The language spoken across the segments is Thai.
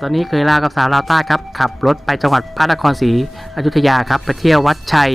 ตอนนี้เคยลากับสาวลาวใต้ครับ ขับรถไปจังหวัดพระนครศรีอยุธยาครับ ไปเที่ยววัดชัย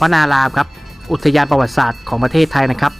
วนารามครับ อุทยานประวัติศาสตร์ของประเทศไทยนะครับ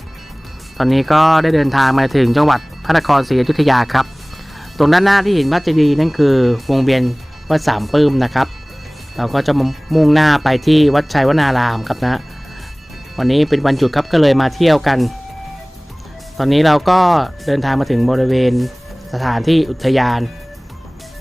ตอนนี้ก็ได้เดินทางมาถึงจังหวัดพระนครศรีอยุธยาครับ ตรงด้านหน้าที่เห็นวัดเจดีย์นั่นคือวงเวียนวัดสามปื้มนะครับ เราก็จะมุ่งหน้าไปที่วัดชัยวนารามครับนะ วันนี้เป็นวันหยุดครับก็เลยมาเที่ยวกัน ตอนนี้เราก็เดินทางมาถึงบริเวณสถานที่อุทยาน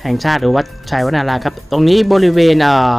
แห่งชาติหรือวัดชัยวนารามครับ ตรงนี้บริเวณเอ่อ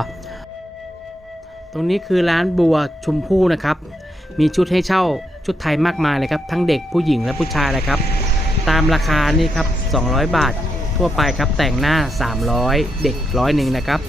ตรงนี้คือร้านบัวชมพู่นะครับ มีชุดให้เช่าชุดไทยมากมายเลยครับ ทั้งเด็กผู้หญิงและผู้ชายเลยครับ ตามราคานี่ครับ 200 บาททั่วไปครับ แต่งหน้า 300 เด็กร้อยหนึ่งนะครับ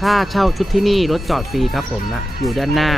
ถ้าเช่าชุดที่นี่รถจอดฟรีครับผมนะ อยู่ด้านหน้า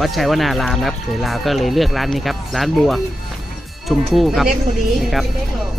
วัดชัยวนารามนะครับเขยลาวก็เลยเลือกร้านนี้ครับ ร้านบัวชมพู่ครับเล็กคนนี้นี่ครับ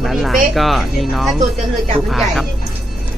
ร้านหลานก็นี่น้องถ้าตัวเจอเลยจับภูมันผาใหญ่ครับ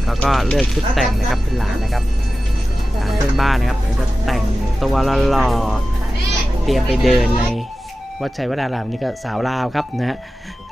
เขาก็เลือกชุดแต่งนะครับเป็นหลานนะครับหลานเพื่อนบ้านนะครับแล้วก็แต่งตัวหล่อๆเตรียมไปเดินในวัดชัยวนารามนี่ก็สาวลาวครับนะฮะ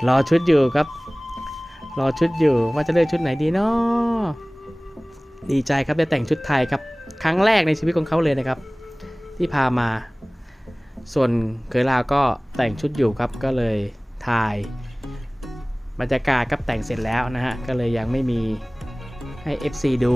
รอชุดอยู่ครับ รอชุดอยู่ว่าจะเลือกชุดไหนดีเนาะดีใจครับได้แต่งชุดไทยครับ ครั้งแรกในชีวิตของเขาเลยนะครับ ที่พามา ส่วนเคยลาวก็แต่งชุดอยู่ครับก็เลยถ่ายบรรยากาศครับแต่งเสร็จแล้วนะฮะก็เลยยังไม่มี ให้ FC ดู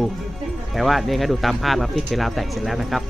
แต่ว่าเนี่ยก็ดูตามภาพครับที่เคลาวแต่งเสร็จแล้วนะครับ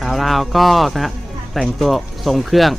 สาวลาวก็นะฮะแต่งตัวทรงเครื่อง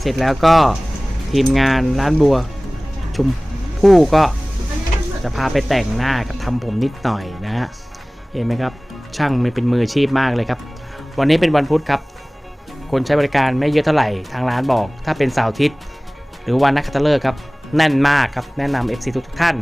เสร็จแล้วก็ทีมงานร้านบัวชุมพู่ก็จะพาไปแต่งหน้ากับทำผมนิดหน่อยนะฮะเห็นไหมครับ ช่างมันเป็นมืออาชีพมากเลยครับ วันนี้เป็นวันพุธครับ คนใช้บริการไม่เยอะเท่าไหร่ทางร้านบอก ถ้าเป็นเสาร์อาทิตย์ หรือวันนักขัตฤกษ์ครับแน่นมากครับแนะนำ FC ทุกท่าน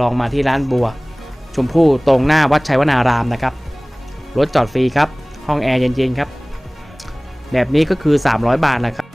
ลองมาที่ร้านบัว ชมพู่ตรงหน้าวัดชัยวนารามนะครับ รถจอดฟรีครับ ห้องแอร์เย็นๆครับ แบบนี้ก็คือ 300 บาทนะครับ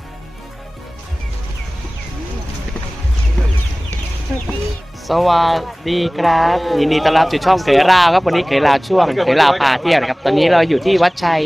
สวัสดีครับยินดีต้อนรับสู่ช่องเขยราวครับ วันนี้เขยราวช่วงเขยราวพาเที่ยวนะครับ ตอนนี้เราอยู่ที่วัดชัย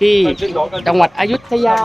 ที่จังหวัดอยุธยา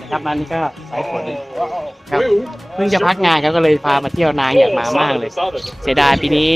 นะครับอันนี้ก็สายฝนครับเพิ่งจะพักงานครับก็เลยพามาเที่ยวนานอยากมามากเลย เสียดายปีนี้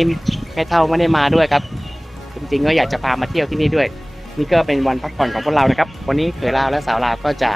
แค่เท่าไม่ได้มาด้วยครับ จริงๆก็อยากจะพามาเที่ยวที่นี่ด้วย นี่ก็เป็นวันพักผ่อนของพวกเรานะครับ วันนี้เขยลาวและสาวลาวก็จะ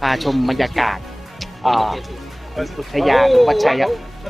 พาชมบรรยากาศอ่ออุทยานวัดชัย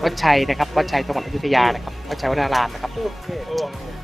วัดชัยนะครับวัดชัยจังหวัดอยุธยานะครับวัดชัยวนารามนะครับ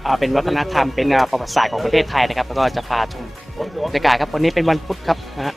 อ่าเป็นวัฒนธรรมเป็นอ่าประวัติศาสตร์ของประเทศไทยนะครับ แล้วก็จะพาชมบรรยากาศครับวันนี้เป็นวันพุธครับนะฮะ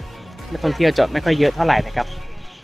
นักท่องเที่ยวจะไม่ค่อยเยอะเท่าไหร่นะครับ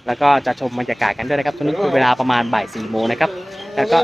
แล้วก็จะชมบรรยากาศกันด้วยนะครับตอนนี้คือเวลาประมาณบ่ายสี่โมงนะครับ แล้วก็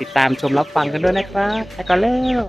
ติดตามชมรับฟังกันด้วยนะครับไปก่อนแล้ว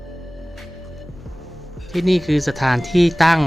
ที่นี่คือสถานที่ตั้ง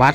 วัด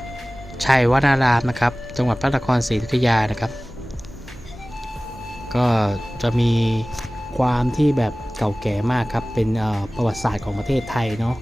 ชัยวนารามนะครับ จังหวัดพระนครศรีอยุธยานะครับ ก็จะมีความที่แบบเก่าแก่มากครับ เป็นประวัติศาสตร์ของประเทศไทยเนาะ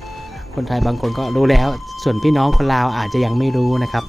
คนไทยบางคนก็รู้แล้ว ส่วนพี่น้องคนลาวอาจจะยังไม่รู้นะครับ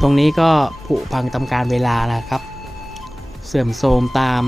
ตรงนี้ก็ผุพังตามการเวลานะครับ เสื่อมโทรมตาม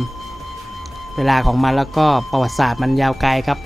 เวลาของมันแล้วก็ประวัติศาสตร์มันยาวไกลครับ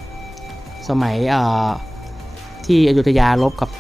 สมัยที่อยุธยารบกับ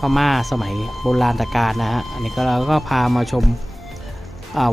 พม่าสมัยโบราณตะกาลนะฮะ อันนี้ก็เราก็พามาชม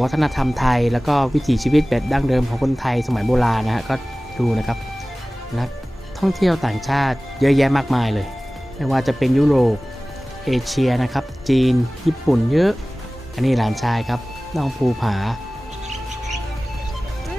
วัฒนธรรมไทย แล้วก็วิถีชีวิตแบบดั้งเดิมของคนไทยสมัยโบราณนะฮะก็ดูนะครับนักท่องเที่ยวต่างชาติเยอะแยะมากมายเลย ไม่ว่าจะเป็นยุโรปเอเชียนะครับ จีน ญี่ปุ่นเยอะ อันนี้หลานชายครับน้องภูผา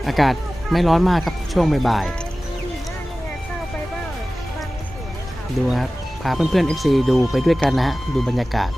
อากาศไม่ร้อนมากครับช่วงบ่ายๆดูนะครับพาเพื่อนๆ FC ดูไปด้วยกันนะฮะดูบรรยากาศ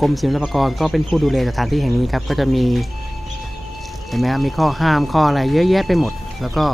กรมศิลปากรก็เป็นผู้ดูแลสถานที่แห่งนี้ครับ ก็จะมีเห็นไหมครับมีข้อห้ามข้ออะไรเยอะแยะไปหมด แล้วก็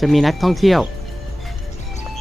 จะมีนักท่องเที่ยว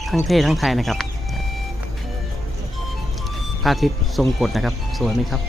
ทั้งเทศทั้งไทยนะครับพระอาทิตย์ทรงกฎนะครับ สวยไหมครับ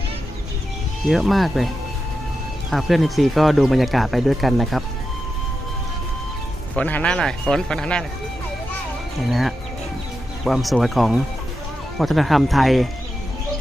เยอะมากเลยพาเพื่อนซีก็ดูบรรยากาศไปด้วยกันนะครับ ฝนหันหน้าหน่อย ฝนฝนหันหน้าหน่อยเห็นนะฮะความสวยของวัฒนธรรมไทย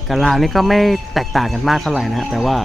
กับลาวนี่ก็ไม่แตกต่างกันมากเท่าไหร่นะฮะแต่ว่า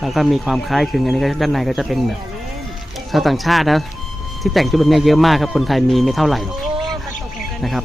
เราก็มีความคล้ายคลึงอันนี้ก็ด้านในก็จะเป็นแบบชาวต่างชาตินะที่แต่งชุดแบบนี้เยอะมากครับคนไทยมีไม่เท่าไหร่หรอกนะครับ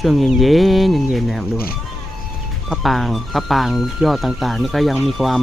ช่วงเย็นเย็นๆเย็นๆนะครับดูพระปางพระปางยอดต่างๆ นี่ก็ยังมีความ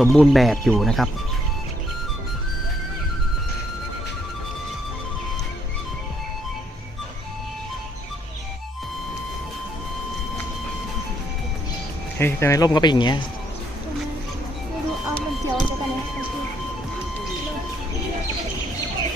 สมบูรณ์แบบอยู่นะครับ เฮ้ยทำไมร่มก็เป็นอย่างเงี้ยไม่รู้เอามันเจียวจะกันนะโอเค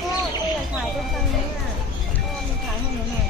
พ่อเออขายตรงตรงนี้อะพ่อมีขายให้หนูหน่อย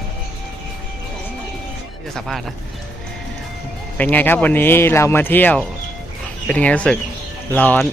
ขายให้หน่อยที่จะสัมภาษณ์นะ เป็นไงครับวันนี้เรามาเที่ยว เป็นไงรู้สึกร้อน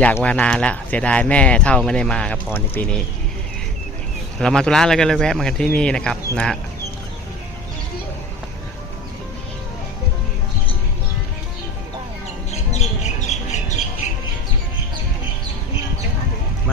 อยากมานานแล้วเสียดายแม่เท่าไม่ได้มาครับพอในปีนี้ เรามาตุลาแล้วก็เลยแวะมากันที่นี่นะครับนะ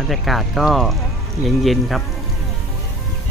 รรยากาศก็เย็นๆครับ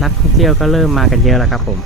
นักท่องเที่ยวก็เริ่มมากันเยอะแล้วครับผม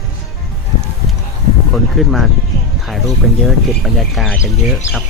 คนขึ้นมาถ่ายรูปกันเยอะเก็บบรรยากาศกันเยอะครับ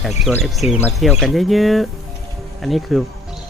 อยากชวน FC มาเที่ยวกันเยอะๆ อันนี้คือ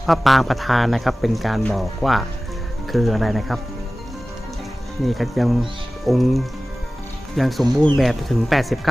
พระปางประธานนะครับ เป็นการบอกว่าคืออะไรนะครับ นี่ครับยังองค์ยังสมบูรณ์แบบถึง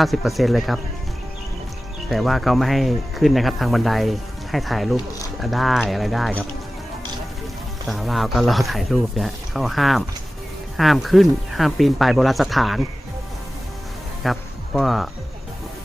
80-90%เลยครับ แต่ว่าเขาไม่ให้ขึ้นนะครับทางบันไดให้ถ่ายรูป ได้อะไรได้ครับสาวลาวก็รอถ่ายรูปเนี่ยเข้าห้าม ห้ามขึ้นห้ามปีนป่ายโบราณสถานครับเพราะ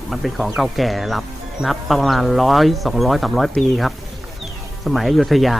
มันเป็นของเก่าแก่รับนับประมาณร้อยสองร้อยสามร้อยปีครับ สมัยอยุธยา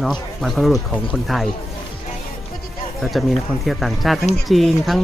เนาะบรรพบุรุษของคนไทยก็จะมีนักท่องเที่ยวต่างชาติทั้งจีนทั้ง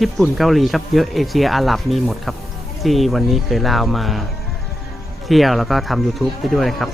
ญี่ปุ่นเกาหลีครับเยอะเอเชียอาหรับมีหมดครับ ที่วันนี้เคยลาวมาเที่ยวแล้วก็ทำ YouTube ไปด้วยนะครับ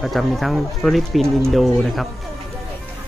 ก็จะมีทั้งฟิลิปปินส์อินโดนะครับ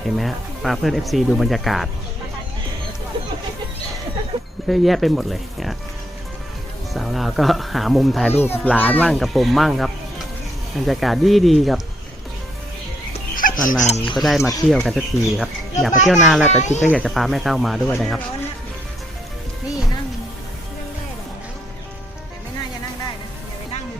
เห็นไหมฮะพาเพื่อน FC ดูบรรยากาศเยอะแยะไปหมดเลยนะสาวลาก็หามุมถ่ายรูปหลานมั่งกับผมมั่งครับบรรยากาศดีดีๆครับนานๆก็ได้มาเที่ยวกันสักทีครับ อยากไปเที่ยวนานแล้วแต่จริงก็อยากจะพาแม่เต้ามาด้วยนะครับ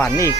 ฝันอีก น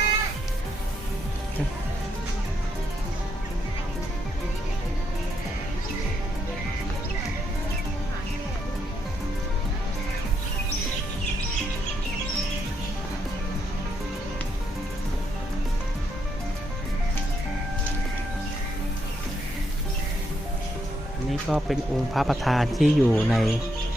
ี่ก็เป็นองค์พระประธานที่อยู่ใน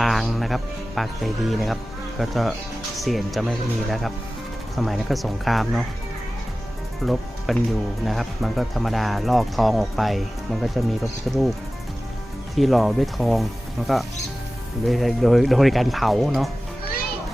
ปางนะครับ ปางใจดีนะครับ ก็จะเสียนจะไม่มีแล้วครับ สมัยนั้นก็สงครามเนาะลบกันอยู่นะครับ มันก็ธรรมดาลอกทองออกไป มันก็จะมีพระพุทธรูปที่หล่อด้วยทองมันก็โดยโดยโดยการเผาเนาะ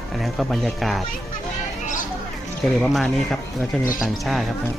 อันนี้ก็บรรยากาศจะเหลือประมาณนี้ครับแล้วจะมีต่างชาติครับนะ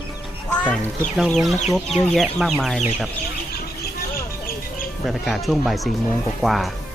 แต่งชุดนักลงนักรบเยอะแยะมากมายเลยครับบรรยากาศช่วงบ่ายสี่โมงกว่าๆ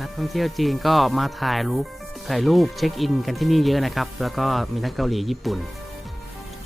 นักท่องเที่ยวจีนก็มาถ่ายรูป ถ่ายรูปเช็คอินกันที่นี่เยอะนะครับ แล้วก็มีทั้งเกาหลีญี่ปุ่น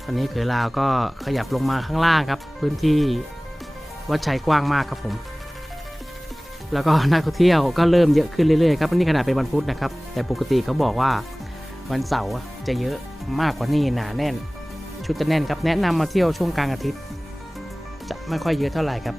ตอนนี้เขยลาวก็ขยับลงมาข้างล่างครับ พื้นที่วัดชัยกว้างมากครับผม แล้วก็นักท่องเที่ยวก็เริ่มเยอะขึ้นเรื่อยๆครับนี่ขนาดเป็นวันพุธนะครับ แต่ปกติเขาบอกว่าวันเสาร์จะเยอะมากกว่านี้หนาแน่น ชุดจะแน่นครับ แนะนำมาเที่ยวช่วงกลางอาทิตย์ จะไม่ค่อยเยอะเท่าไหร่ครับ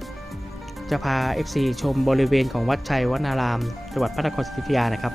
จะพา FC ชมบริเวณของวัดชัยวนารามจังหวัดพระนครศรีอยุธยานะครับ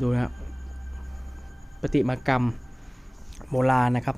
ดูนะครับปฏิมากรรมโบราณนะครับ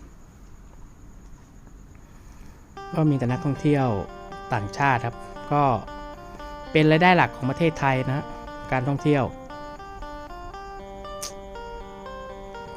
ก็มีแต่นักท่องเที่ยวต่างชาติครับ ก็เป็นรายได้หลักของประเทศไทยนะการท่องเที่ยว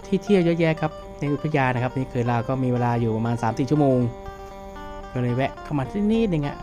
ที่เที่ยวเยอะแยะครับในอยุธยานนะครับ นี่เคยลาก็มีเวลาอยู่ประมาณ 3-4 ชั่วโมง ก็เลยแวะเข้ามาที่นี่นึงอะ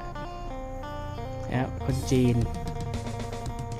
นะครับคนจีน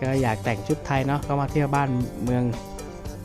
ก็อยากแต่งชุดไทยเนาะก็มาเที่ยวบ้านเมือง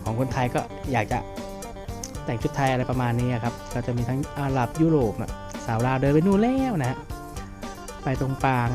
ของคนไทยก็อยากจะแต่งชุดไทยอะไรประมาณนี้ครับ ก็จะมีทั้งอาหรับยุโรปอะสาวลาวเดินไปนู่นแล้วนะฮะไปตรงปาง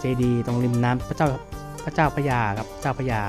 เจดีตรงริมน้ำพระเจ้าพระเจ้าพระยาครับเจ้าพระยา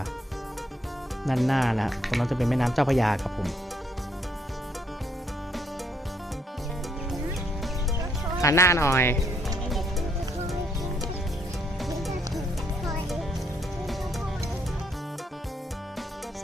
นั่นหน้านะตรงนั้นจะเป็นแม่น้ำเจ้าพระยาครับผมหันหน้าหน่อย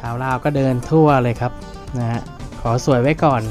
าวลาวก็เดินทั่วเลยครับนะฮะขอสวยไว้ก่อน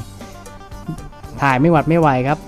ถ่ายไม่หวัดไม่ไหวครับ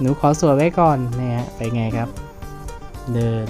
หนูขอสวยไว้ก่อนเนี่ยฮะไปไงครับ เดิน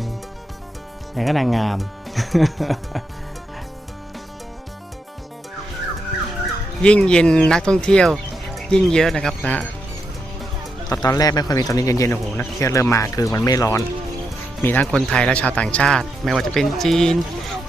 ไหนก็นางงามยิ่งเย็นนักท่องเที่ยวยิ่งเยอะนะครับนะตอนตอนแรกไม่ค่อยมีตอนนี้เย็นๆโอ้โหนักท่องเที่ยวเริ่มมาคือมันไม่ร้อน มีทั้งคนไทยและชาวต่างชาติ ไม่ว่าจะเป็นจีน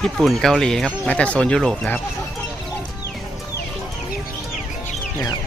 ญี่ปุ่นเกาหลีนะครับแม้แต่โซนยุโรปนะครับ เนี่ยครับ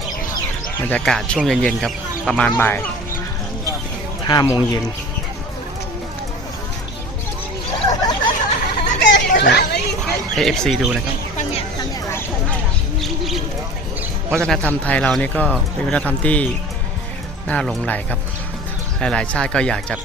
บรรยากาศช่วงเย็นๆครับ ประมาณบ่ายห้าโมงเย็นเนี่ยให้ FC ดูนะครับ วัฒนธรรมไทยเราเนี่ยก็เป็นวัฒนธรรมที่น่าหลงไหลครับ หลายๆ ชาติก็อยากจะ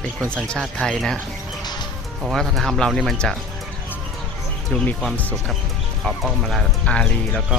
เป็นคนสัญชาติไทยนะ เพราะว่าวัฒนธรรมเราเนี่ยมันจะดูมีความสุขครับออกป้องมาลาอารีแล้วก็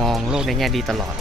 มองโลกในแง่ดีตลอด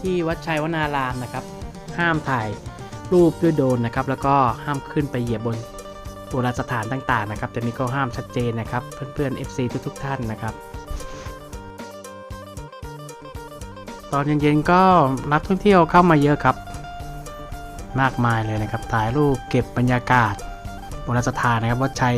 ที่วัดชัยวนารามนะครับ ห้ามถ่ายรูปด้วยโดรนนะครับ แล้วก็ห้ามขึ้นไปเหยียบบนโบราณสถานต่างๆนะครับ แต่นี้ก็ห้ามชัดเจนนะครับ เพื่อนๆ FC ทุกๆท่านนะครับตอนเย็นๆก็นักท่องเที่ยวเข้ามาเยอะครับ มากมายเลยนะครับถ่ายรูปเก็บบรรยากาศ โบราณสถานนะครับวัดชัย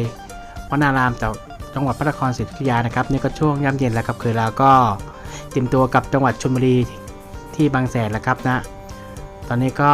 วนารามจากจังหวัดพระนครศรีอยุธยานะครับนี่ก็ช่วงย่ำเย็นแล้วครับคือเราก็เตรียมตัวกับจังหวัดชลบุรีที่บางแสนแล้วครับนะตอนนี้ก็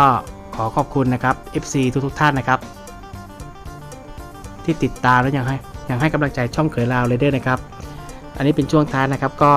ขอขอบคุณนะครับ FC ทุกๆท่านนะครับ ที่ติดตามและยังให้ยังให้กำลังใจช่องเขยลาวเลยด้วยนะครับ อันนี้เป็นช่วงท้ายนะครับก็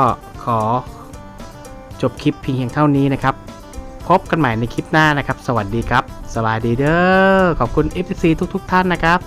ขอจบคลิปเพียงเท่านี้นะครับ พบกันใหม่ในคลิปหน้านะครับ สวัสดีครับสวัสดีเด้อ ขอบคุณ FC ทุก ๆ ท่านนะครับ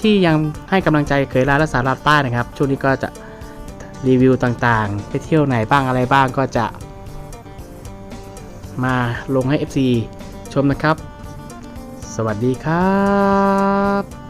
ที่ยังให้กำลังใจเขยลาและสาราใต้นะครับ ช่วงนี้ก็จะรีวิวต่างๆ ไปเที่ยวไหนบ้างอะไรบ้างก็จะ มาลงให้ FC ชมนะครับ สวัสดีครับ